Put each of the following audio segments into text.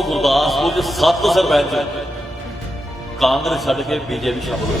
ਪਾਸੋਂ ਗੁਰਦਾਸਪੁਰ ਦੇ ਸੱਤ ਸਰਪੰਚ ਕਾਂਗਰਸ ਛੱਡ ਕੇ ਬੀਜੇਪੀ ਸ਼ਾਮਲ ਹੋਏ।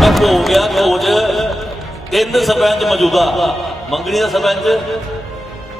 ਮੈਂ ਹੋ ਗਿਆ ਕੋਚ ਤਿੰਨ ਸਰਪੰਚ ਮੌਜੂਦਾ। ਮੰਗਣੀ ਦਾ ਸਰਪੰਚ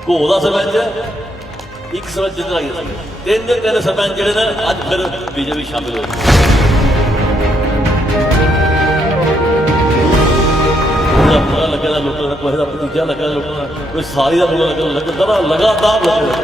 ਘੋ ਦਾ ਸਰਪੰਚ, ਇੱਕ ਸਰਪੰਚ ਜਿੱਤ ਆਈ ਤਿੰਨ ਤਿੰਨ ਸਰਪੰਚ ਜਿਹੜੇ ਨੇ, ਅੱਜ ਫਿਰ ਬੀਜੇਪੀ ਸ਼ਾਮਲ ਹੋ ਉਹਦਾ ਪਤਾ ਦਾ ਲੋਕਾਂ ਦਾ ਕੋਈ ਦਾ ਭਤੀਜਾ ਲੱਗਾ ਲੋਕਾਂ ਦਾ ਕੋਈ ਸਾਰੀ ਦਾ ਪਤਾ ਲੱਗਾ ਲੱਗਾ ਲਗਾਤਾਰ ਲੱਗਾ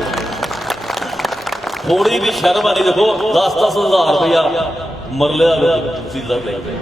ਥੋੜੀ ਵੀ ਸ਼ਰਮ ਨਹੀਂ ਦੇਖੋ 10 10 ਹਜ਼ਾਰ ਰੁਪਇਆ ਮਰਲੇ ਦਾ ਲੋਕ ਤਹਿਸੀਲਦਾਰ ਲੈ ਗਏ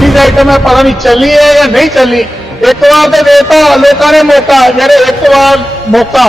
ਠੀਕ ਮੈਂ ਪਤਾ ਨਹੀਂ ਚੱਲੀ ਹੈ ਜਾਂ ਨਹੀਂ ਚੱਲੀ। ਇੱਕ ਵਾਰ ਤੇ ਦੇਤਾ, ਲੋਕਾਂ ਨੇ ਮੌਕਾ ਜਿਹੜੇ ਇੱਕ ਵਾਰ ਮੌਕਾ।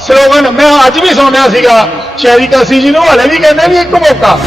ਸਲੋਗਨ ਮੈਂ ਅੱਜ ਵੀ ਸੁਣਿਆ ਸੀਗਾ ਸ਼ਹਿਰੀ ਕਸੀ ਜੀ ਨੂੰ ਹਲੇ ਵੀ ਕਹਿੰਦੇ ਵੀ ਇੱਕ ਮੌਕਾ।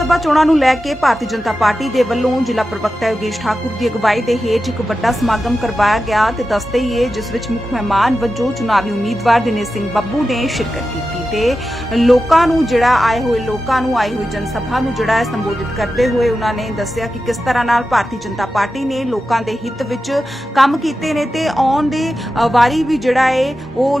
ਸਭਾ ਚੋਣਾਂ ਨੂੰ ਲੈ ਕੇ ਭਾਰਤੀ ਜਨਤਾ ਪਾਰਟੀ ਦੇ ਵੱਲੋਂ ਜ਼ਿਲ੍ਹਾ ਪ੍ਰਵਕਤਾ ਯੋਗੇਸ਼ ਠਾਕੁਰ ਦੀ ਅਗਵਾਈ ਦੇ ਹੇਠ ਇੱਕ ਵੱਡਾ ਸਮਾਗਮ ਕਰਵਾਇਆ ਗਿਆ ਤੇ ਦੱਸਦੇ ਹੀ ਜਿਸ ਵਿੱਚ ਮੁੱਖ ਮਹਿਮਾਨ ਵਜੋਂ ਚੁਣਾਵੀ ਉਮੀਦਵਾਰ ਦਿਨੇਸ਼ ਸਿੰਘ ਬੱਬੂ ਨੇ ਸ਼ਿਰਕਤ ਕੀਤੀ ਤੇ ਲੋਕਾਂ ਨੂੰ ਜਿਹੜਾ ਆਏ ਹੋਏ ਲੋਕਾਂ ਨੂੰ ਆਈ ਹੋਈ ਜਨ ਸਭਾ ਨੂੰ ਜਿਹੜਾ ਹੈ ਸੰਬੋਧਿਤ ਕਰਦੇ ਹੋਏ ਉਹਨਾਂ ਨੇ ਦੱਸਿਆ ਕਿ ਕਿਸ ਤਰ੍ਹਾਂ ਨਾਲ ਭਾਰਤੀ ਜਨਤਾ ਪਾਰਟੀ ਨੇ ਲੋਕਾਂ ਦੇ ਹਿੱਤ ਵਿੱਚ ਕੰਮ ਕੀਤੇ ਨੇ ਤੇ ਆਉਣ ਦੇ ਵਾਰੀ ਵੀ ਜਿਹੜਾ ਹੈ ਉਹ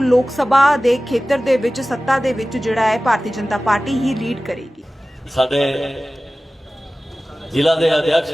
ਲੋਕ ਸਭਾ ਦੇ ਖੇਤਰ ਦੇ ਵਿੱਚ, ਸੱਤਾ ਦੇ ਵਿੱਚ ਜਿਹੜਾ ਹੈ ਭਾਰਤੀ ਜਨਤਾ ਪਾਰਟੀ ਹੀ ਲੀਡ ਕਰੇਗੀ। ਸਾਡੇ ਜ਼ਿਲ੍ਹਾ ਦੇ ਅਧਿਕਸ਼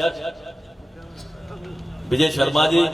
ਵਿਜੇ ਸ਼ਰਮਾ ਜੀ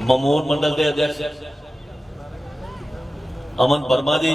ਮਮੂਨ ਮੰਡਲ ਦੇ ਅਧਿਕਸ਼ ਅਮਨ ਵਰਮਾ ਜੀ,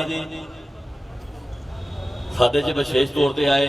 ਸਾਡੇ 'ਚ ਵਿਸ਼ੇਸ਼ ਤੌਰ ਤੇ ਆਏ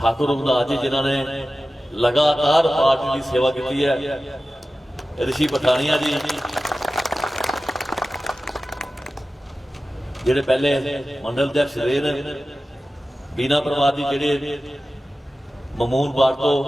ਠਾਕੁਰ ਰਘੁਨਾਥ ਜੀ, ਜਿਨ੍ਹਾਂ ਨੇ ਲਗਾਤਾਰ ਪਾਰਟੀ ਦੀ ਸੇਵਾ ਕੀਤੀ ਹੈ। ਰਿਸ਼ੀ ਪਠਾਨੀਆ ਜੀ ਜਿਹੜੇ ਪਹਿਲੇ ਮੰਡਲ ਦੇ ਰਹੇ ਨੇ, ਬੀਨਾ ਪਰਵਾਰ ਜੀ ਜਿਹੜੇ ਮਮੂਨ ਬਾੜ ਤੋਂ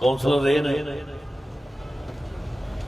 ਕੌਂਸਲਰ ਰਹੇ ਨੇ,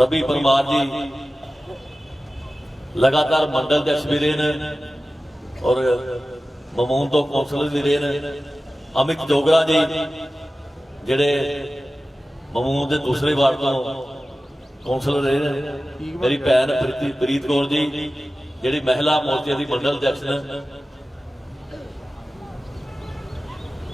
ਰਵੀ ਪਰਮਾਰ ਜੀ ਲਗਾਤਾਰ ਮੰਡਲ ਦੇ ਵੀ ਰਹੇ ਨੇ ਔਰ ਮਮੂਨ ਤੋਂ ਕੌਂਸਲਰ ਵੀ ਰਹੇ ਨੇ। ਅਮਿਤ ਜੋਗਰਾ ਜੀ ਜਿਹੜੇ ਮਮੂਨ ਦੇ ਦੂਸਰੇ ਵਾਰਡ ਤੋਂ ਕੌਂਸਲਰ ਰਹੇ ਨੇ। ਮੇਰੀ ਭੈਣ ਪ੍ਰੀਤ ਕੌਰ ਜੀ ਜਿਹੜੀ ਮਹਿਲਾ ਮੋਰਚੇ ਦੀ ਮੰਡਲ ਅਧਿਕਸ਼ ਨੇ।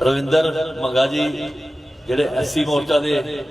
ਰਵਿੰਦਰ ਮੰਗਾ ਜੀ, ਜਿਹੜੇ ਐਸਸੀ ਮੋਰਚਾ ਦੇ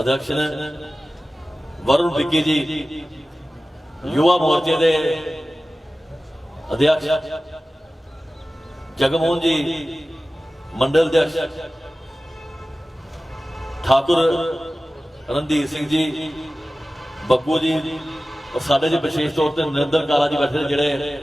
ਅਧਿਕਸ਼ ਨੇ। ਵਰੁਣ ਵਿੱਕੀ ਜੀ, ਯੁਵਾ ਮੋਰਚੇ ਦੇ ਅਧਿਕਸ਼ ਜਗਮੋਹਨ ਜੀ, ਮੰਡਲ ਅਧਿਕਸ਼ ਠਾਕੁਰ ਰਣਧੀਰ ਸਿੰਘ ਜੀ, ਬੱਬੂ ਜੀ ਔਰ ਸਾਡੇ ਜੀ ਵਿਸ਼ੇਸ਼ ਤੌਰ ਤੇ ਨਰਿੰਦਰ ਕਾਲਾ ਜੀ ਬੈਠੇ ਨੇ ਜਿਹੜੇ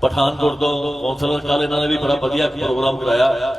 ਪਠਾਨਕੋਟ ਤੋਂ ਕੌਂਸਲਰ ਕਾਲ ਇਹਨਾਂ ਨੇ ਵੀ ਬੜਾ ਵਧੀਆ ਪ੍ਰੋਗਰਾਮ ਕਰਾਇਆ।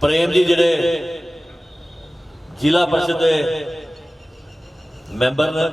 ਪ੍ਰੇਮ ਜੀ ਜਿਹੜੇ ਜ਼ਿਲ੍ਹਾ ਪਰਿਸ਼ਦ ਦੇ ਮੈਂਬਰ ਨੇ,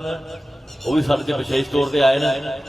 ਉਹ ਵੀ ਸਾਡੇ ਤੇ ਵਿਸ਼ੇਸ਼ ਤੌਰ ਤੇ ਆਏ ਨੇ।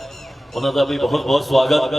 ਉਹਨਾਂ ਦਾ ਵੀ ਬਹੁਤ ਬਹੁਤ ਸਵਾਗਤ।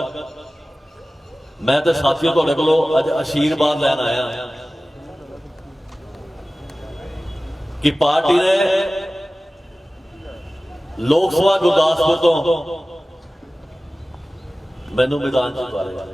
ਮੈਂ ਤਾਂ ਸਾਥੀਓ ਤੁਹਾਡੇ ਕੋਲੋਂ ਅੱਜ ਆਸ਼ੀਰਵਾਦ ਲੈਣ ਆਇਆ। ਕਿ ਪਾਰਟੀ ਨੇ ਲੋਕ ਸਭਾ ਗੁਰਦਾਸਪੁਰ ਤੋਂ ਮੈਨੂੰ ਮੈਦਾਨ ਚ ਉਤਾਰਿਆ।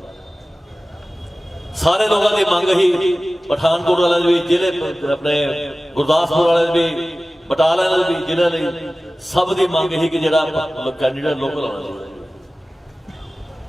ਸਾਰੇ ਲੋਕਾਂ ਦੀ ਮੰਗ ਹੀ ਪਠਾਨਕੋਟ ਵਾਲਿਆਂ ਦੀ ਵੀ, ਜ਼ਿਲ੍ਹੇ ਆਪਣੇ ਗੁਰਦਾਸਪੁਰ ਵਾਲਿਆਂ ਦੀ ਵੀ ਬਟਾਲਾ ਵਾਲਿਆਂ ਦੀ ਵੀ ਜ਼ਿਲ੍ਹੇ ਲਈ ਸਭ ਦੀ ਮੰਗ ਹੀ ਕਿ ਜਿਹੜਾ ਕੈਂਡੀਡੇਟ ਲੋਕਲ ਆਉਣਾ ਚਾਹੀਦਾ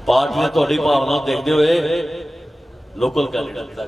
ਪਾਰਟੀ ਨੇ ਤੁਹਾਡੀ ਭਾਵਨਾ ਦੇਖਦੇ ਹੋਏ ਲੋਕਲ ਕੈਂਡੀਡੇਟ ਦਾ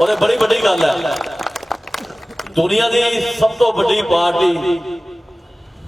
ਔਰ ਇਹ ਬੜੀ ਵੱਡੀ ਗੱਲ ਹੈ। ਦੁਨੀਆ ਦੀ ਸਭ ਤੋਂ ਵੱਡੀ ਪਾਰਟੀ,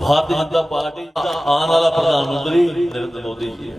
ਭਾਰਤੀ ਜਨਤਾ ਪਾਰਟੀ ਦਾ ਆਉਣ ਵਾਲਾ ਪ੍ਰਧਾਨ ਮੰਤਰੀ ਨਰਿੰਦਰ ਮੋਦੀ ਜੀ ਹੈ।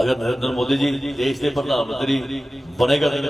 ਅਗਰ ਨਰਿੰਦਰ ਮੋਦੀ ਜੀ ਦੇਸ਼ ਦੇ ਪ੍ਰਧਾਨ ਮੰਤਰੀ ਬਣੇਗਾ ਤਾਂ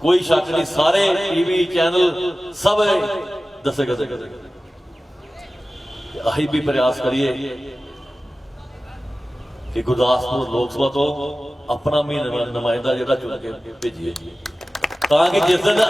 ਕੋਈ ਸ਼ੱਕ ਨਹੀਂ, ਸਾਰੇ ਟੀਵੀ ਚੈਨਲ ਸਭ ਦੱਸੇਗਾ ਆਹੀ ਵੀ ਪ੍ਰਯਾਸ ਕਰੀਏ ਕਿ ਗੁਰਦਾਸਪੁਰ ਲੋਕ ਸਭਾ ਤੋਂ ਆਪਣਾ ਵੀ ਨੁਮਾਇੰਦਾ ਜਿਹੜਾ ਚੁਣ ਕੇ ਭੇਜੀਏ ਤਾਂ ਕਿ ਜਿਸ ਦਿਨ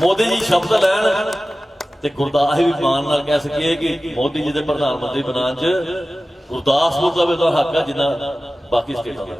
ਮੋਦੀ ਜੀ ਸ਼ਬਦ ਲੈਣ ਤੇ ਗੁਰਦਾਸ ਵੀ ਮਾਣ ਨਾਲ ਕਹਿ ਸਕੀਏ ਕਿ ਮੋਦੀ ਜੀ ਦੇ ਪ੍ਰਧਾਨ ਮੰਤਰੀ ਬਣਾਉਣ 'ਚ ਗੁਰਦਾਸਪੁਰ ਦਾ ਵੀ ਤਾਂ ਹੱਕ ਹੈ ਜਿੰਨਾ ਬਾਕੀ ਸਟੇਟਾਂ ਦਾ।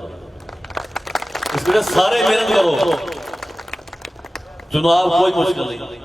ਇਸ ਲਈ ਸਾਰੇ ਮਿਹਨਤ ਕਰੋ। ਚੁਣਾਵ ਕੋਈ ਮੁਸ਼ਕਲ ਨਹੀਂ।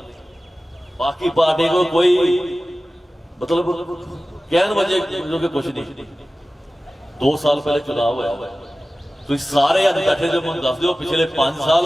ਬਾਕੀ ਪਾਰਟੀ ਕੋ ਕੋਈ ਮਤਲਬ ਕਹਿਣ ਵਜੇ ਜੋ ਕੁਝ ਨਹੀਂ। 2 ਸਾਲ ਪਹਿਲੇ ਚੁਣਾਵ ਹੋਇਆ। ਤੁਸੀਂ ਸਾਰੇ ਅੱਜ ਬੈਠੇ ਜੋ, ਮੈਨੂੰ ਦੱਸ ਦਿਓ, ਪਿਛਲੇ 5 ਸਾਲ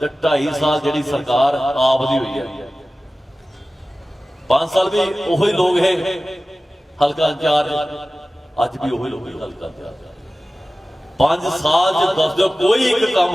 ਤੇ 2.5 ਸਾਲ ਜਿਹੜੀ ਸਰਕਾਰ ਆਪ ਦੀ ਹੋਈ ਹੈ। 5 ਸਾਲ ਵੀ ਉਹੀ ਲੋਕ ਹੈ ਹਲਕਾ ਇੰਚਾਰਜ, ਅੱਜ ਵੀ ਉਹੀ ਲੋਕ ਹੈ ਹਲਕਾ ਇੰਚਾਰਜ। 5 ਸਾਲ ਚ ਦੱਸ ਦਿਓ, ਕੋਈ ਇੱਕ ਕੰਮ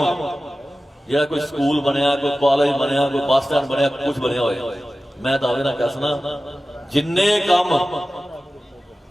ਜਿਹੜਾ ਕੋਈ ਸਕੂਲ ਬਣਿਆ, ਕੋਈ ਕਾਲਜ ਬਣਿਆ, ਕੋਈ ਬੱਸ ਸਟੈਂਡ ਬਣਿਆ ਕੁਝ ਬਣਿਆ ਹੋਇਆ। ਮੈਂ ਦਾਅਵੇ ਨਾਲ ਸਕਦਾ, ਜਿੰਨੇ ਕੰਮ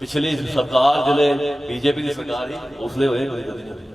ਪਿਛਲੀ ਸਰਕਾਰ ਜਿਹੜੇ ਬੀਜੇਪੀ ਦੀ ਸਰਕਾਰ ਸੀ, ਉਸਲੇ ਹੋਏ ਹੋਏ ਕਦੇ ਨਹੀਂ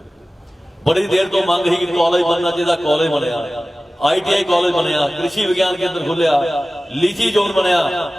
ਬੜੀ ਦੇਰ ਤੋਂ ਮੰਗ ਸੀ ਕਿ ਕਾਲਜ ਬਣਨਾ ਚਾਹੀਦਾ, ਕਾਲਜ ਬਣਿਆ। ਆਈਟੀਆਈ ਕਾਲਜ ਬਣਿਆ, ਕ੍ਰਿਸ਼ੀ ਵਿਗਿਆਨ ਕੇਂਦਰ ਖੁੱਲਿਆ, ਲੀਚੀ ਜ਼ੋਨ ਬਣਿਆ,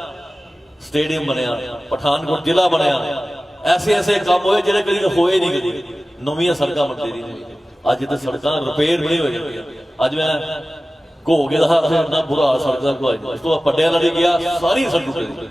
ਸਟੇਡੀਅਮ ਬਣਿਆ, ਪਠਾਨਕੋਟ ਜ਼ਿਲ੍ਹਾ ਬਣਿਆ। ਐਸੇ ਐਸੇ ਕੰਮ ਹੋਏ ਜਿਹੜੇ ਕਦੀ ਹੋਏ ਨਹੀਂ ਕਦੀ। ਨਵੀਆਂ ਸੜਕਾਂ ਬਣਦੀ ਨਹੀਂ ਅੱਜ ਤੇ ਸੜਕਾਂ ਰਿਪੇਅਰ ਬਣੀ ਹੋਈ ਅੱਜ ਮੈਂ ਘੋ ਕੇ ਦਾ ਇੰਨਾ ਬੁਰਾ ਸੜਕਾਂ ਦਾ ਕੋਈ ਉਸ ਤੋਂ ਬਾਅਦ ਪੱਡਿਆਂ ਨਾਲ ਗਿਆ ਸਾਰੀ ਸੜਕ ਟੁੱਟ ਗਈ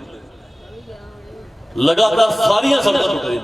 ਲਗਾਤਾਰ ਸਾਰੀਆਂ ਸੜਕਾਂ ਟੁੱਟ ਰਹੀਆਂ।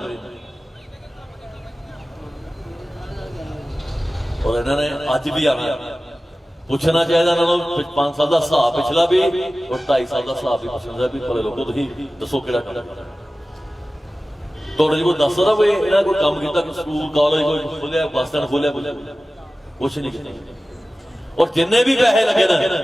ਔਰ ਇਹਨਾਂ ਨੇ ਅੱਜ ਵੀ ਆਣਾ ਪੁੱਛਣਾ ਚਾਹੀਦਾ ਇਹਨਾਂ ਨੂੰ 5 ਸਾਲ ਦਾ ਹਿਸਾਬ ਪਿਛਲਾ ਵੀ, ਔਰ 2.5 ਸਾਲ ਦਾ ਹਿਸਾਬ ਵੀ ਪੁੱਛਣਾ ਵੀ ਭਲੇ ਲੋਕੋ ਤੁਸੀਂ ਦੱਸੋ ਕਿਹੜਾ ਕੰਮ ਤੁਹਾਡੇ ਜੀ ਕੋਈ ਦੱਸ ਸਕਦਾ ਕੋਈ ਇਹਨਾਂ ਕੋਈ ਕੰਮ ਕੀਤਾ ਕੋਈ ਸਕੂਲ, ਕਾਲਜ ਕੋਈ ਖੁੱਲਿਆ ਬੱਸ ਸਟੈਂਡ ਖੋਲਿਆ ਕੁਛ ਨਹੀਂ ਕੀਤਾ। ਔਰ ਜਿੰਨੇ ਵੀ ਪੈਸੇ ਲੱਗੇ ਨਾ,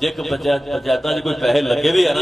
ਜੇ ਇੱਕ ਪੰਚਾਇਤ ਪੰਚਾਇਤਾਂ 'ਚ ਕੋਈ ਪੈਸੇ ਲੱਗੇ ਵੀ ਆ ਨਾ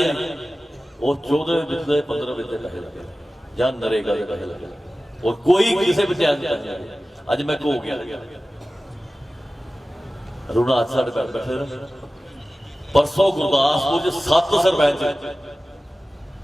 ਉਹ 14 ਵਿੱਚ ਦੇ 15 ਵਿੱਚ ਦੇ ਪੈਸੇ ਲੱਗੇ ਜਾਂ ਨਰੇਗਾ ਦੇ ਪੈਸੇ ਲੱਗੇ ਉਹ ਕੋਈ ਕਿਸੇ ਪੰਚਾਇਤ ਦੇ ਅੱਜ ਮੈਂ ਕੋ ਗਿਆ। ਰੁਣਾ ਅੱਜ ਸਾਡੇ ਬੈਠ ਬੈਠੇ ਪਰਸੋਂ ਗੁਰਦਾਸਪੁਰ 'ਚ ਸੱਤ ਸਰਪੰਚ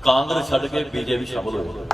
ਕਾਂਗਰਸ ਛੱਡ ਕੇ ਬੀਜੇਪੀ ਸ਼ਾਮਲ ਹੋਏ।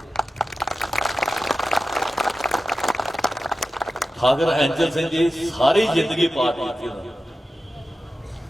ਠਾਕਰ ਐਂਜਲ ਸਿੰਘ ਜੀ ਸਾਰੀ ਜ਼ਿੰਦਗੀ ਪਾਰਟੀ ਕੀਤੀ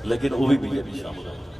ਲੇਕਿਨ ਉਹ ਵੀ ਬੀਜੇਪੀ ਸ਼ਾਮਲ ਹੋਏ।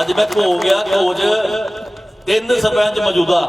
ਅੱਜ ਮੈਂ ਘੋ ਗਿਆ ਕੋਚ ਤਿੰਨ ਸਰਪੰਚ ਮੌਜੂਦਾ।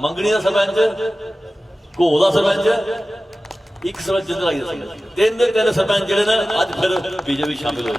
ਮੰਗਣੀ ਦਾ ਸਰਪੰਚ, ਘੋ ਦਾ ਸਰਪੰਚ, ਇੱਕ ਸਰਪੰਚ ਜਿੰਦਰਾਈ ਦਾ ਸਰਪੰਚ। ਤਿੰਨ ਦੇ ਤਿੰਨ ਸਰਪੰਚ ਜਿਹੜੇ ਨੇ, ਅੱਜ ਫਿਰ ਬੀਜੇਪੀ ਸ਼ਾਮਿਲ ਹੋਏ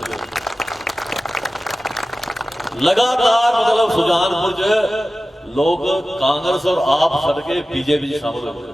ਲਗਾਤਾਰ ਮਤਲਬ ਸੁਜਾਨਪੁਰ ਚ ਲੋਕ ਕਾਂਗਰਸ ਔਰ ਆਪ ਛੱਡ ਕੇ ਬੀਜੇਪੀ ਚ ਸ਼ਾਮਿਲ ਹੋਏ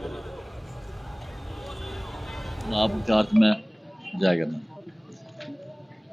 ਆਪ ਚਾਰਜ ਮੈਂ ਜਾਇਆ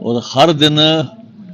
ਔਰ ਹਰ ਦਿਨ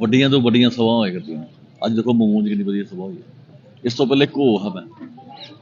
ਵੱਡੀਆਂ ਤੋਂ ਵੱਡੀਆਂ ਸਭਾਵਾਂ ਹੋਇਆ ਕਰਦੀਆਂ। ਅੱਜ ਦੇਖੋ ਮਮੂਨ ਦੀ ਕਿੰਨੀ ਵਧੀਆ ਸਭਾ ਹੋਈ ਹੈ। ਇਸ ਤੋਂ ਪਹਿਲੇ ਘੋਹ ਹੈ ਮੈਂ।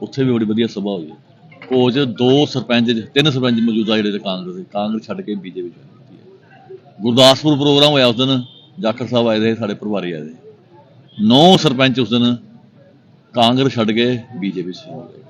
ਉੱਥੇ ਵੀ ਬੜੀ ਵਧੀਆ ਸਭਾ ਹੋਈ ਹੈ। ਘੋਹ 'ਚ ਦੋ ਸਰਪੰਚ ਤਿੰਨ ਸਰਪੰਚ ਮੌਜੂਦਾ ਜਿਹੜੇ ਨੇ ਕਾਂਗਰਸ ਦੇ। ਕਾਂਗਰਸ ਛੱਡ ਕੇ ਬੀਜੇਪੀ ਹੈ। ਗੁਰਦਾਸਪੁਰ ਪ੍ਰੋਗਰਾਮ ਹੋਇਆ ਉਸ ਦਿਨ। ਜਾਖੜ ਸਾਹਿਬ ਆਏ ਦੇ ਸਾਡੇ ਪ੍ਰਭਾਰੀ ਆਏ ਦੇ ਨੌ ਸਰਪੰਚ ਉਸ ਦਿਨ ਕਾਂਗਰਸ ਛੱਡ ਕੇ ਬੀਜੇਪੀ ਚ ਹੋ ਗਏ।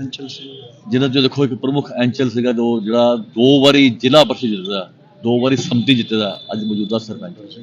ਅੰਚਲ ਸਿੰਘ। ਜਿਹਨਾਂ ਚੋਂ ਦੇਖੋ ਇੱਕ ਪ੍ਰਮੁੱਖ ਐਂਚਲ ਸੀਗਾ ਜੋ ਜਿਹੜਾ ਦੋ ਵਾਰੀ ਜ਼ਿਲ੍ਹਾ ਪਰਿਸ਼ਦ ਜਿੱਤਦਾ। ਦੋ ਵਾਰੀ ਸੰਮਤੀ ਜਿੱਤਦਾ ਅੱਜ ਮੌਜੂਦਾ ਸਰਪੰਚ।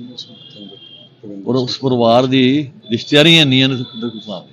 ਔਰ ਉਸ ਪਰਿਵਾਰ ਦੀ ਰਿਸ਼ਤੇਦਾਰੀਆਂ ਇੰਨੀਆਂ ਨੇ ਕੋਈ ਹਿਸਾਬ।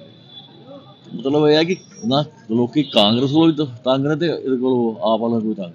ਮਤਲਬ ਇਹ ਹੈ ਕਿ ਨਾ ਲੋਕੀ ਕਾਂਗਰਸ ਕੋਲ ਵੀ ਤਾਂ ਤੰਗ ਨੇ ਤੇ ਇਹਦੇ ਕੋਲ ਆਪ ਵਾਲਾ ਕੋਈ ਤੰਗ।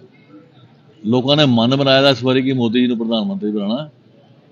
ਲੋਕਾਂ ਨੇ ਮਨ ਬਣਾਇਆ ਦਾ ਇਸ ਵਾਰੀ ਕਿ ਮੋਦੀ ਜੀ ਨੂੰ ਪ੍ਰਧਾਨ ਮੰਤਰੀ ਬਣਾਉਣਾ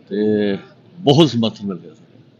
ਤੇ ਬਹੁਤ ਸਮਰਥਨ ਮਿਲ ਰਿਹਾ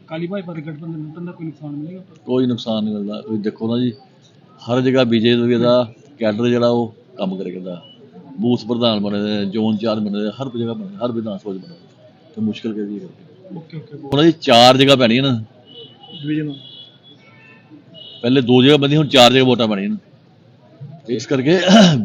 ਕਾਲੀ ਭਾਜਪਾ ਦੇ ਗਠਬੰਧਨ ਨੂੰ ਦਾ ਕੋਈ ਨੁਕਸਾਨ ਮਿਲੇਗਾ ਕੋਈ ਨੁਕਸਾਨ ਨਹੀਂ ਮਿਲਦਾ। ਤੁਸੀਂ ਦੇਖੋ ਨਾ ਜੀ ਹਰ ਜਗ੍ਹਾ ਬੀਜੇਪੀ ਦਾ ਕੈਡਰ ਜਿਹੜਾ ਉਹ ਕੰਮ ਕਰੇ ਕਰਦਾ ਬੂਥ ਪ੍ਰਧਾਨ ਬਣੇ ਨੇ ਜ਼ੋਨ ਚਾਰ ਬਣੇ ਨੇ ਹਰ ਜਗ੍ਹਾ ਬਣੇ ਹਰ ਵਿਧਾਨ ਸਭਾ ਬਣੇ। ਤੇ ਮੁਸ਼ਕਲ ਕਿਹਦੀ ਹੈ? ਓਕੇ ਓਕੇ ਉਹਨਾਂ ਦੀ ਚਾਰ ਜਗ੍ਹਾ ਪੈਣੀਆਂ ਨਾ। ਡਿਵੀਜ਼ਨ ਪਹਿਲੇ ਦੋ ਜਗ੍ਹਾ ਬੰਦੀ ਹੁਣ ਚਾਰ ਜਗ੍ਹਾ ਵੋਟਾਂ ਬਣੀਆਂ ਨੇ। ਇਸ ਕਰਕੇ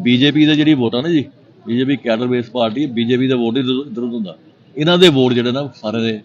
ਬੀਜੇਪੀ ਦੇ ਜਿਹੜੀ ਵੋਟਾਂ ਨੇ ਜੀ BJP cadre base party BJP ਦਾ ਵੋਟ ਇਧਰ ਉਧਰ ਹੁੰਦਾ। ਇਹਨਾਂ ਦੇ ਵੋਟ ਜਿਹੜੇ ਨਾ ਸਾਰੇ ਦੇ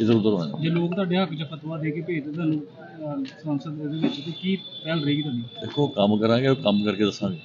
ਇਧਰ ਉਧਰ ਹੋਣੇ ਜੇ ਲੋਕ ਤੁਹਾਡੇ ਹੱਕ 'ਚ ਫਤਵਾ ਦੇ ਕੇ ਭੇਜਦੇ ਤੁਹਾਨੂੰ ਸੰਸਦ ਦੇ ਵਿੱਚ ਤੇ ਕੀ ਪਹਿਲ ਰਹੇਗੀ ਤੁਹਾਡੀ? ਦੇਖੋ ਕੰਮ ਕਰਾਂਗੇ ਉਹ ਕੰਮ ਕਰਕੇ ਦੱਸਾਂਗੇ।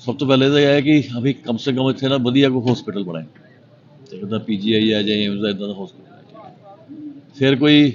ਸਭ ਤੋਂ ਪਹਿਲੇ ਤਾਂ ਇਹ ਹੈ ਕਿ ਅਭੀ ਕਮ ਸੇ ਕਮ ਇੱਥੇ ਨਾ ਵਧੀਆ ਕੋਈ ਹਸਪੀਟਲ ਬਣਾਏ। ਤੇ ਉਹਦਾ ਪੀਜੀਆਈ ਆ ਜਾਂ ਏਮਸ ਇਦਾਂ ਦਾ ਹਸਪੀਟਲ ਫਿਰ ਕੋਈ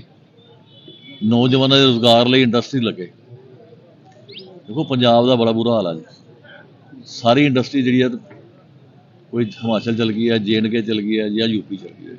ਨੌਜਵਾਨਾਂ ਦੇ ਰੋਜ਼ਗਾਰ ਲਈ ਇੰਡਸਟਰੀ ਲੱਗੇ। ਦੇਖੋ, ਪੰਜਾਬ ਦਾ ਬੜਾ ਬੁਰਾ ਹਾਲ ਹੈ ਜੀ। ਸਾਰੀ ਇੰਡਸਟਰੀ ਜਿਹੜੀ ਹੈ ਕੋਈ ਹਿਮਾਚਲ ਚਲ ਗਈ ਹੈ ਜੇਐਨਕੇ ਚਲ ਗਈ ਹੈ ਜਾਂ ਯੂਪੀ ਚਲ ਗਈ ਹੈ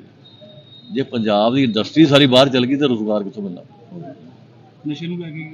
ਜੇ। ਪੰਜਾਬ ਦੀ ਇੰਡਸਟਰੀ ਸਾਰੀ ਬਾਹਰ ਚਲ ਗਈ, ਤਾਂ ਰੋਜ਼ਗਾਰ ਕਿੱਥੋਂ ਮਿਲਣਾ? ਨਸ਼ੇ ਨੂੰ ਲੈ ਕੇ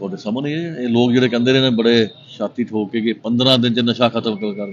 ਤੁਹਾਡੇ ਸਾਹਮਣੇ ਇਹ ਲੋਕ ਜਿਹੜੇ ਕਹਿੰਦੇ ਰਹੇ ਨੇ ਬੜੇ ਛਾਤੀ ਠੋਕ ਕੇ ਕਿ 15 ਦਿਨ ਚ ਨਸ਼ਾ ਖਤਮ ਕਰ ਕਰ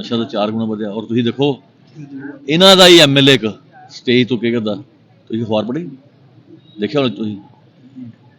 ਨਸ਼ਾ ਤਾਂ ਚਾਰ ਗੁਣਾ ਵਧਿਆ। ਔਰ ਤੁਸੀਂ ਦੇਖੋ ਇਹਨਾਂ ਦਾ ਹੀ ਐਮਐਲਏ ਇੱਕ ਸਟੇਜ ਤੋਂ ਕੀ ਕਰਦਾ। ਤੁਸੀਂ ਅਖਬਾਰ ਪੜ੍ਹੀ? ਦੇਖਿਆ ਹੋਣਾ ਤੁਸੀਂ?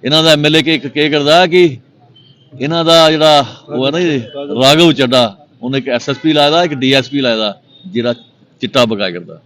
ਇਹਨਾਂ ਦਾ ਐਮਐਲਏ ਕਿ ਇੱਕ ਕੀ ਕਰਦਾ ਕਿ ਇਹਨਾਂ ਦਾ ਜਿਹੜਾ ਉਹ ਹੈ ਨਾ ਜੀ, ਰਾਘਵ ਚੱਡਾ ਉਹਨੇ ਇੱਕ ਐਸਐਸਪੀ ਲਾਇਆ ਇੱਕ ਡੀਐਸਪੀ ਲਾਇਆ ਜਿਹੜਾ ਚਿੱਟਾ ਬਕਾਇਆ ਕਰਦਾ।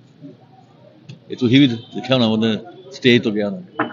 ਇਹ ਤੁਸੀਂ ਵੀ ਦੇਖਿਆ ਹੋਣਾ ਉਹਨੇ ਸਟੇਜ ਤੋਂ ਗਿਆ ਹੋਣਾ।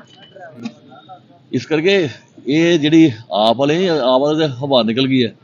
ਇਸ ਕਰਕੇ ਇਹ ਜਿਹੜੀ ਆਪ ਵਾਲੇ ਆਪ ਵਾਲੇ ਦੇ ਹਵਾ ਨਿਕਲ ਗਈ ਹੈ।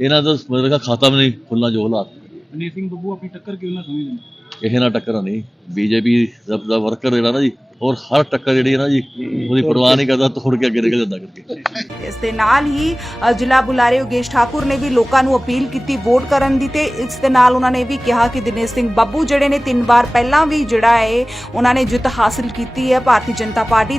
ਇਹਨਾਂ ਦਾ ਮੇਰੇ ਖਿਆਲ ਖਾਤਾ ਵੀ ਨਹੀਂ ਖੁੱਲਣਾ ਜੋ ਹਾਲਾਤ। ਅਨੇਕ ਸਿੰਘ ਬੱਬੂ ਆਪਣੀ ਟੱਕਰ ਕਿਉਂ ਨਾ ਸਮਝਦੇ? ਕਿਸੇ ਨਾਲ ਟੱਕਰ ਨਹੀਂ ਬੀਜੇਪੀ ਦਾ ਵਰਕਰ ਜਿਹੜਾ ਨਾ ਜੀ ਔਰ ਹਰ ਟੱਕਰ ਜਿਹੜੀ ਹੈ ਨਾ ਜੀ, ਉਹਦੀ ਪਰਵਾਹ ਨਹੀਂ ਕਰਦਾ ਤੋੜ ਕੇ ਅੱਗੇ ਨਿਕਲ ਜਾਂਦਾ ਕਰਕੇ। ਇਸ ਦੇ ਨਾਲ ਹੀ ਜ਼ਿਲ੍ਹਾ ਬੁਲਾਰੇ ਯੋਗੇਸ਼ ਠਾਕੁਰ ਨੇ ਵੀ ਲੋਕਾਂ ਨੂੰ ਅਪੀਲ ਕੀਤੀ ਵੋਟ ਕਰਨ ਦੀ ਤੇ ਇਸ ਦੇ ਨਾਲ ਉਹਨਾਂ ਨੇ ਵੀ ਕਿਹਾ ਕਿ ਦਿਨੇਸ਼ ਸਿੰਘ ਬੱਬੂ ਜਿਹੜੇ ਨੇ ਤਿੰਨ ਵਾਰ ਪਹਿਲਾਂ ਵੀ ਜਿਹੜਾ ਹੈ, ਉਹਨਾਂ ਨੇ ਜਿੱਤ ਹਾਸਲ ਕੀਤੀ ਹੈ ਭਾਰਤੀ ਜਨਤਾ ਪਾਰਟੀ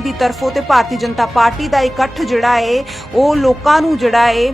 ਦੀ ਤਰਫੋਂ ਤੇ ਭਾਰਤੀ ਜਨਤਾ ਪਾਰਟੀ ਦਾ ਇਕੱਠ ਜਿਹੜਾ ਹੈ, ਉਹ ਲੋਕਾਂ ਨੂੰ ਜਿਹੜਾ ਹੈ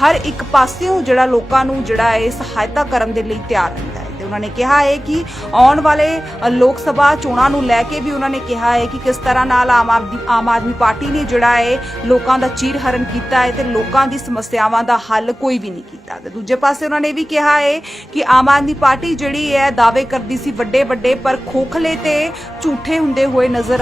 ਹਰ ਇੱਕ ਪਾਸਿਓਂ ਜਿਹੜਾ ਲੋਕਾਂ ਨੂੰ ਜਿਹੜਾ ਹੈ ਸਹਾਇਤਾ ਕਰਨ ਦੇ ਲਈ ਤਿਆਰ ਰਹਿੰਦਾ ਹੈ। ਤੇ ਉਹਨਾਂ ਨੇ ਕਿਹਾ ਹੈ ਕਿ ਆਉਣ ਵਾਲੇ ਲੋਕ ਸਭਾ ਚੋਣਾਂ ਨੂੰ ਲੈ ਕੇ ਵੀ ਉਹਨਾਂ ਨੇ ਕਿਹਾ ਹੈ ਕਿ ਕਿਸ ਤਰ੍ਹਾਂ ਨਾਲ ਆਮ ਆਦਮੀ ਆਮ ਆਦਮੀ ਪਾਰਟੀ ਨੇ ਜਿਹੜਾ ਹੈ, ਲੋਕਾਂ ਦਾ ਚੀਰ ਹਰਨ ਕੀਤਾ ਹੈ ਤੇ ਲੋਕਾਂ ਦੀ ਸਮੱਸਿਆਵਾਂ ਦਾ ਹੱਲ ਕੋਈ ਵੀ ਨਹੀਂ ਕੀਤਾ। ਤੇ ਦੂਜੇ ਪਾਸੇ ਉਹਨਾਂ ਨੇ ਵੀ ਕਿਹਾ ਹੈ ਕਿ ਆਮ ਆਦਮੀ ਪਾਰਟੀ ਜਿਹੜੀ ਹੈ, ਦਾਅਵੇ ਕਰਦੀ ਸੀ ਵੱਡੇ ਵੱਡੇ ਪਰ ਖੋਖਲੇ ਤੇ ਝੂਠੇ ਹੁੰਦੇ ਹੋਏ ਨਜ਼ਰ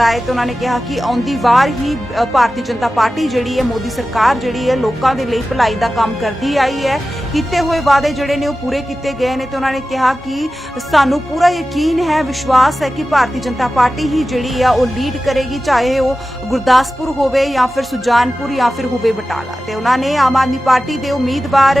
ਆਏ ਤੇ ਉਹਨਾਂ ਨੇ ਕਿਹਾ ਕਿ ਆਉਂਦੀ ਵਾਰ ਹੀ ਭਾਰਤੀ ਜਨਤਾ ਪਾਰਟੀ ਜਿਹੜੀ ਹੈ, ਮੋਦੀ ਸਰਕਾਰ ਜਿਹੜੀ ਹੈ, ਲੋਕਾਂ ਦੇ ਲਈ ਭਲਾਈ ਦਾ ਕੰਮ ਕਰਦੀ ਆਈ ਹੈ। ਕੀਤੇ ਹੋਏ ਵਾਅਦੇ ਜਿਹੜੇ ਨੇ ਉਹ ਪੂਰੇ ਕੀਤੇ ਗਏ ਨੇ ਤੇ ਉਹਨਾਂ ਨੇ ਕਿਹਾ ਕਿ ਸਾਨੂੰ ਪੂਰਾ ਯਕੀਨ ਹੈ, ਵਿਸ਼ਵਾਸ ਹੈ ਕਿ ਭਾਰਤੀ ਜਨਤਾ ਪਾਰਟੀ ਹੀ ਜਿਹੜੀ ਆ, ਉਹ ਲੀਡ ਕਰੇਗੀ, ਚਾਹੇ ਉਹ ਗੁਰਦਾਸਪੁਰ ਹੋਵੇ ਜਾਂ ਫਿਰ ਸੁਜਾਨਪੁਰ ਜਾਂ ਫਿਰ ਹੋਵੇ ਬਟਾਲਾ। ਤੇ ਉਹਨਾਂ ਨੇ ਆਮ ਆਦਮੀ ਪਾਰਟੀ ਦੇ ਉਮੀਦਵਾਰ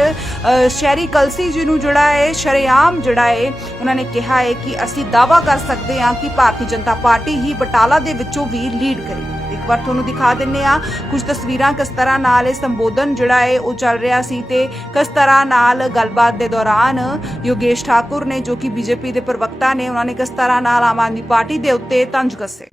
ਸ਼ਹਿਰੀ ਕਲਸੀ ਜੀ ਨੂੰ ਜਿਹੜਾ ਹੈ, ਸ਼ਰੇਆਮ ਜਿਹੜਾ ਹੈ, ਉਹਨਾਂ ਨੇ ਕਿਹਾ ਹੈ ਕਿ ਅਸੀਂ ਦਾਵਾ ਕਰ ਸਕਦੇ ਹਾਂ ਕਿ ਭਾਰਤੀ ਜਨਤਾ ਪਾਰਟੀ ਹੀ ਬਟਾਲਾ ਦੇ ਵਿੱਚੋਂ ਵੀ ਲੀਡ ਕਰੇਗੀ। ਇੱਕ ਵਾਰ ਤੁਹਾਨੂੰ ਦਿਖਾ ਦਿੰਨੇ ਆ। ਕੁਝ ਤਸਵੀਰਾਂ ਕਿਸ ਤਰ੍ਹਾਂ ਨਾਲ ਇਹ ਸੰਬੋਧਨ ਜਿਹੜਾ ਹੈ, ਉਹ ਚੱਲ ਰਿਹਾ ਸੀ ਤੇ ਕਿਸ ਤਰ੍ਹਾਂ ਨਾਲ ਗੱਲਬਾਤ ਦੇ ਦੌਰਾਨ ਯੋਗੇਸ਼ ਠਾਕੁਰ ਨੇ, ਜੋ ਕਿ ਬੀਜੇਪੀ ਦੇ ਪ੍ਰਵਕਤਾ ਨੇ, ਉਹਨਾਂ ਨੇ ਕਿਸ ਤਰ੍ਹਾਂ ਨਾਲ ਆਮ ਆਦਮੀ ਪਾਰਟੀ ਦੇ ਉੱਤੇ ਤੰਜ ਕੱਸੇ।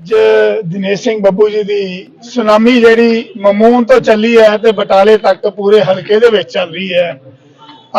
ਦਿਨੇਸ਼ ਸਿੰਘ ਬੱਬੂ ਜੀ ਦੀ ਸੁਨਾਮੀ ਜਿਹੜੀ ਮਮੂਨ ਤੋਂ ਚੱਲੀ ਹੈ ਤੇ ਬਟਾਲੇ ਤੱਕ ਪੂਰੇ ਹਲਕੇ ਦੇ ਵਿੱਚ ਚੱਲ ਰਹੀ ਹੈ।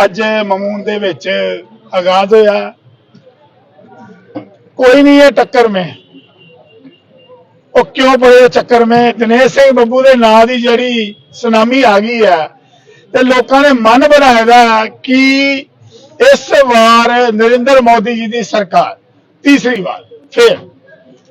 ਅੱਜ ਮਮੂਨ ਦੇ ਵਿੱਚ ਆਗਾਜ਼ ਹੋਇਆ। ਕੋਈ ਨਹੀਂ ਹੈ ਟੱਕਰ ਮੈਂ। ਉਹ ਕਿਉਂ ਪੜੇ ਚੱਕਰ ਮੈਂ? ਦਿਨੇਸ਼ ਸਿੰਘ ਬੱਬੂ ਦੇ ਨਾਂ ਦੀ ਜਿਹੜੀ ਸੁਨਾਮੀ ਆ ਗਈ ਹੈ ਤੇ ਲੋਕਾਂ ਨੇ ਮਨ ਬਣਾਇਆ ਦਾ ਕਿ ਇਸ ਵਾਰ ਨਰਿੰਦਰ ਮੋਦੀ ਜੀ ਦੀ ਸਰਕਾਰ ਤੀਸਰੀ ਵਾਰ ਫਿਰ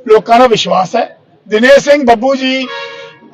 ਲੋਕਾਂ ਦਾ ਵਿਸ਼ਵਾਸ ਹੈ। ਦਿਨੇਸ਼ ਸਿੰਘ ਬੱਬੂ ਜੀ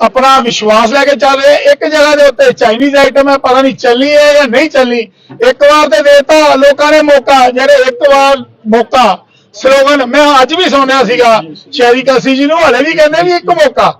ਆਪਣਾ ਵਿਸ਼ਵਾਸ ਲੈ ਕੇ ਚੱਲ ਰਹੇ। ਇੱਕ ਜਗ੍ਹਾ ਦੇ ਉੱਤੇ ਚਾਈਨੀਜ਼ ਆਈਟਮ ਹੈ, ਪਤਾ ਨਹੀਂ ਚੱਲਣੀ ਹੈ ਜਾਂ ਨਹੀਂ ਚੱਲਣੀ ਇੱਕ ਵਾਰ ਤੇ ਦੇਤਾ, ਲੋਕਾਂ ਨੇ ਮੌਕਾ, ਜਿਹੜੇ ਇੱਕ ਵਾਰ ਮੌਕਾ ਸਲੋਗਨ ਮੈਂ ਅੱਜ ਵੀ ਸੁਣਿਆ ਸੀਗਾ ਸ਼ਹਿਰੀ ਕਲਸੀ ਜੀ ਨੂੰ, ਹਲੇ ਵੀ ਕਹਿੰਦੇ ਵੀ ਇੱਕ ਮੌਕਾ।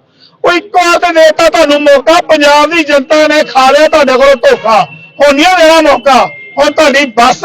ਉਹ ਇੱਕ ਵਾਰ ਦੇਤਾ ਤੁਹਾਨੂੰ ਮੌਕਾ, ਪੰਜਾਬ ਦੀ ਜਨਤਾ ਨੇ ਖਾ ਲਿਆ ਤੁਹਾਡੇ ਕੋਲੋਂ ਧੋਖਾ। ਹੁਣ ਨਹੀਂ ਦੇਣਾ ਮੌਕਾ। ਹੁਣ ਤੁਹਾਡੀ ਬੱਸ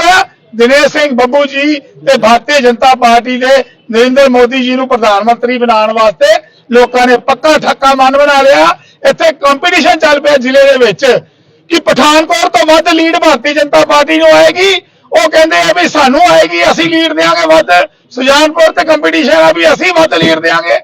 ਦਿਨੇਸ਼ ਸਿੰਘ ਬੱਬੂ ਜੀ ਤੇ ਭਾਰਤੀ ਜਨਤਾ ਪਾਰਟੀ ਦੇ ਨਰਿੰਦਰ ਮੋਦੀ ਜੀ ਨੂੰ ਪ੍ਰਧਾਨ ਮੰਤਰੀ ਬਣਾਉਣ ਵਾਸਤੇ ਲੋਕਾਂ ਨੇ ਪੱਕਾ ਠੱਕਾ ਮਨ ਬਣਾ ਲਿਆ। ਇੱਥੇ ਕੰਪੀਟੀਸ਼ਨ ਚੱਲ ਪਿਆ ਜ਼ਿਲ੍ਹੇ ਦੇ ਵਿੱਚ ਕਿ ਪਠਾਨਕੋਟ ਤੋਂ ਵੱਧ ਲੀਡ ਭਾਰਤੀ ਜਨਤਾ ਪਾਰਟੀ ਨੂੰ ਆਏਗੀ। ਉਹ ਕਹਿੰਦੇ ਆ ਵੀ ਸਾਨੂੰ ਆਏਗੀ ਅਸੀਂ ਲੀਡ ਦੇਾਂਗੇ ਵੱਧ। ਸੁਜਾਨਪੁਰ ਤੇ ਕੰਪੀਟੀਸ਼ਨ ਆ ਵੀ ਅਸੀਂ ਵੱਧ ਲੀਡ ਦੇਾਂਗੇ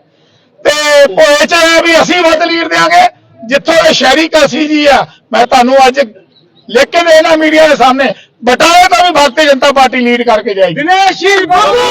ਤੇ ਭੋਏ ਚ ਆ ਵੀ ਅਸੀਂ ਵੱਧ ਲੀਡ ਦੇਾਂਗੇ ਜਿੱਥੋਂ ਇਹ ਸ਼ਹਿਰੀ ਕਲਸੀ ਜੀ ਆ ਮੈਂ ਤੁਹਾਨੂੰ ਅੱਜ ਲਿਖ ਕੇ ਦੇਣਾ ਮੀਡੀਆ ਦੇ ਸਾਹਮਣੇ। ਬਟਾਲੇ ਤੋਂ ਵੀ ਭਾਰਤੀ ਜਨਤਾ ਪਾਰਟੀ ਲੀਡ ਕਰਕੇ ਜਾਏਗੀ। ਦਿਨੇਸ਼ ਜੀ ਬਾਬੂ!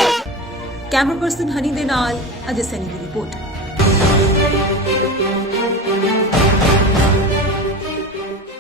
ਕੈਮਰਾ ਪਰਸਨ ਹਨੀ ਦੇ ਨਾਲ ਅਜੇ ਸੈਨੀ ਦੀ ਰਿਪੋਰਟ।